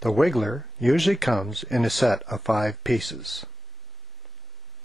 The wiggler usually comes in a set of five pieces.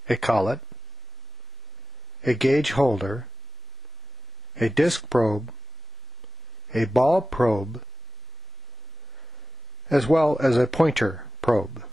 A collet, a gauge holder, a disc probe, a ball probe, as well as a pointer probe.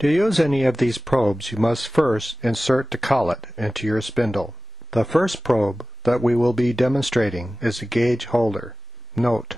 To use any of these probes you must first insert the collet into your spindle. The first probe that we will be demonstrating is a gauge holder. Note,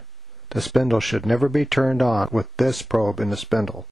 the spindle should never be turned on with this probe in the spindle.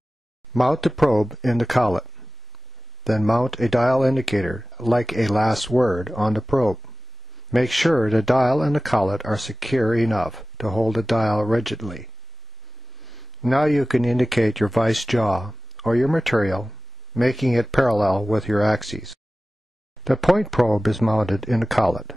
Mount the probe in the collet. Then mount a dial indicator, like a last word, on the probe. Make sure the dial and the collet are secure enough to hold the dial rigidly. Now you can indicate your vice jaw or your material, making it parallel with your axes. The point probe is mounted in the collet.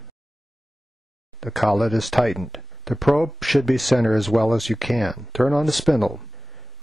The collet is tightened. The probe should be centered as well as you can. Turn on the spindle,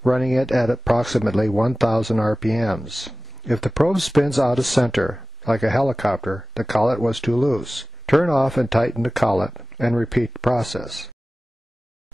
running it at approximately 1000 RPMs. If the probe spins out of center, like a helicopter, the collet was too loose. Turn off and tighten the collet, and repeat the process.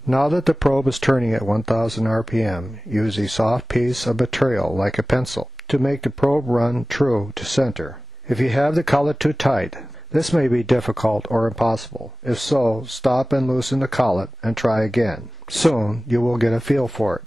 Now that the probe is turning at 1000 RPM, use a soft piece of material like a pencil to make the probe run true to center. If you have the collet too tight, this may be difficult or impossible. If so, stop and loosen the collet and try again. Soon you will get a feel for it.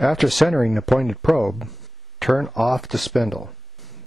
After centering the pointed probe, turn off the spindle.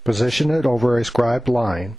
Position it over a scribed line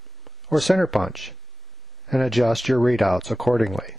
or center punch and adjust your readouts accordingly.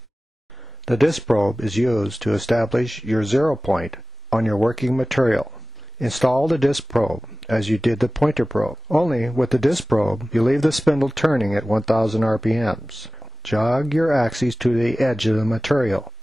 The disc probe is used to establish your zero point on your working material. Install the disc probe as you did the pointer probe. Only with the disc probe, you leave the spindle turning at 1000 RPMs. Jog your axes to the edge of the material.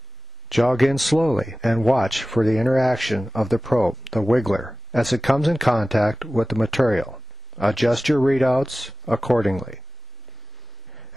Jog in slowly and watch for the interaction of the probe, the wiggler, as it comes in contact with the material. Adjust your readouts accordingly.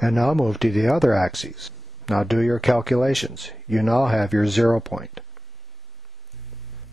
And now move to the other axes. Now do your calculations. You now have your zero point.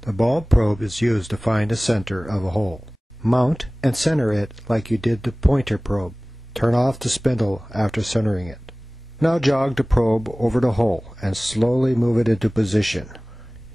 The ball probe is used to find the center of a hole. Mount and center it like you did the pointer probe. Turn off the spindle after centering it. Now jog the probe over the hole and slowly move it into position.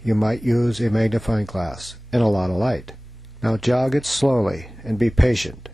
You might use a magnifying glass and a lot of light. Now jog it slowly and be patient.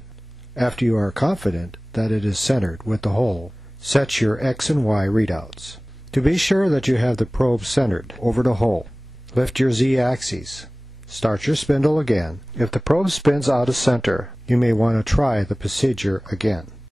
After you are confident that it is centered with the hole, set your X and Y readouts. To be sure that you have the probe centered over the hole, Lift your z-axis. Start your spindle again. If the probe spins out of center, you may want to try the procedure again.